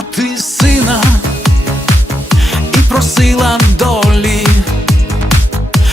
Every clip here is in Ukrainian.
мати сина і просила долі,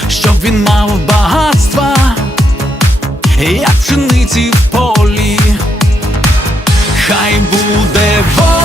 щоб він мав багатства, як пшениці в полі. Хай буде воля,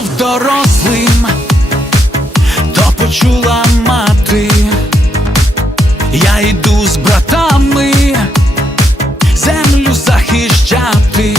став дорослим, то почула мати, я йду з братами землю захищати,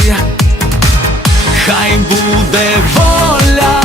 хай буде воля,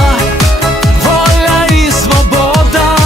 воля і свобода,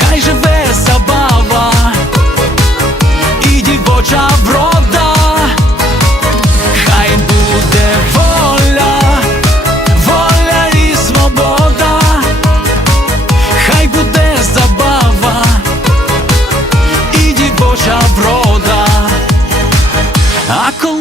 хай живе забава і дівоча врода,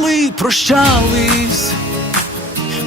коли прощались,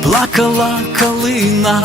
плакала калина,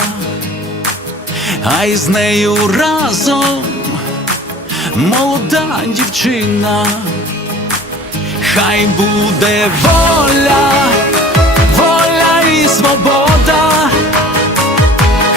а із нею разом молода дівчина, хай буде воля, воля і свобода,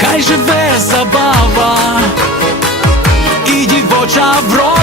хай живе забава і дівоча врода,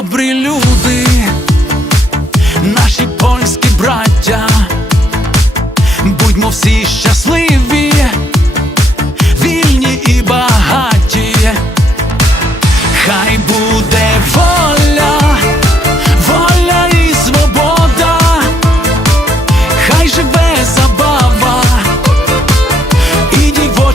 добрі люди.